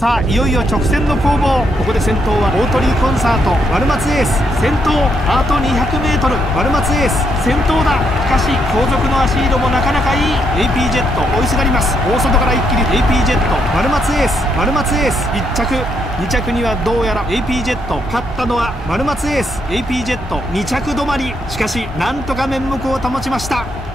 さあいよいよ直線の攻防。ここで先頭は大鳥居コンサート。丸松エース。先頭あと 200m 丸松エース先頭だ。しかし後続の足色もなかなかいい。AP ジェット追いすがります。大外から一気に。AP ジェット丸松エース。丸松エース1着。2着にはどうやら AP ジェット勝ったのは丸松エース。AP ジェット2着止まり。しかしなんとか面目を保ちました。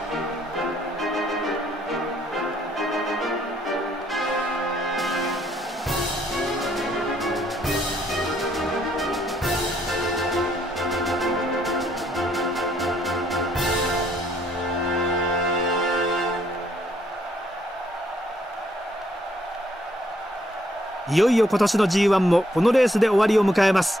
いよいよ今年の G1 もこのレースで終わりを迎えます。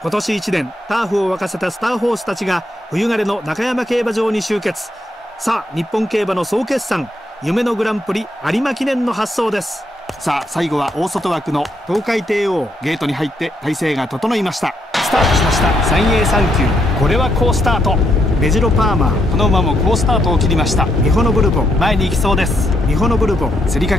今年1年ターフを沸かせたスターホースたちが冬枯れの中山競馬場に集結。さあ日本競馬の総決算夢のグランプリ有馬記念の発送です。さあ最後は大外枠の東海帝王ゲートに入って体勢が整いました。スタートしました。三栄三級。これは好スタート。メジロパーマー。この馬も好スタートを切りました。ミホノブルボン。前に行きそうです。ミホノブルボン。競りか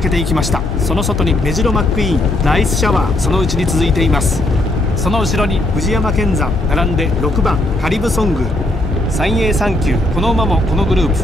けていきました。その外にメジロマックイーン。ナイスシャワー。そのうちに続いています。その後ろに藤山健山。並んで6番カリブソング。三栄三級。この馬もこのグループ。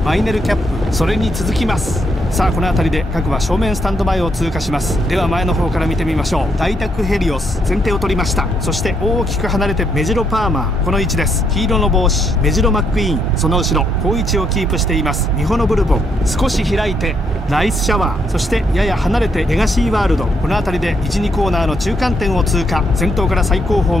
マイネルキャップ。それに続きますさあこの辺りで各馬正面スタンド前を通過します。では前の方から見てみましょう。大宅ヘリオス先手を取りました。そして大きく離れてメジロパーマー。この位置です。黄色の帽子メジロマックイーン。その後ろ好位置をキープしています。ミホノブルボン。少し開いてナイスシャワー。そしてやや離れてレガシーワールド。この辺りで12コーナーの中間点を通過。先頭から最高峰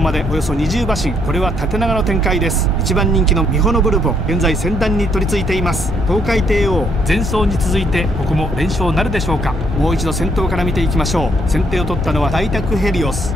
までおよそ20馬身。これは縦長の展開です。一番人気のミホノブルボン。現在先団に取り付いています。東海帝王。前走に続いてここも連勝なるでしょうか。もう一度先頭から見ていきましょう。先手を取ったのは大宅ヘリオス。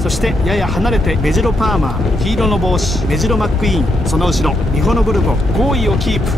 そしてやや離れてメジロパーマー。黄色の帽子。メジロマックイーン。その後ろミホノブルボ。ン5位をキープ。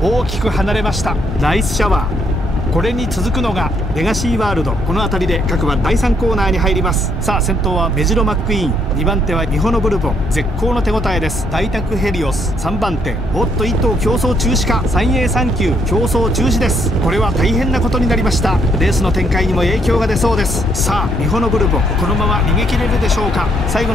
大きく離れました。ナイスシャワー。これに続くのがレガシーワールド。この辺りで各馬第3コーナーに入ります。さあ先頭はメジロマックイーン。2番手はミホノブルボン。絶好の手応えです。大宅ヘリオス。3番手おっと1頭競争中止か。三栄3級。競争中止です。これは大変なことになりました。レースの展開にも影響が出そうです。さあミホノブルボン。このまま逃げ切れるでしょうか。最後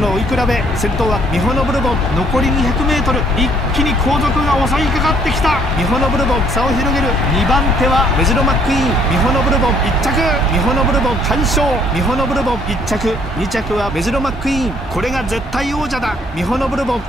の追い比べ先頭はミホノブルボン。残り 200m 一気に後続が襲いかかってきた。ミホノブルボン差を広げる。2番手はメジロマッククイーンミホノブルボン1着。ミホノブルボン完勝。ミホノブルボン1着。2着はメジロマックイーン。これが絶対王者だ。ミホノブルボン。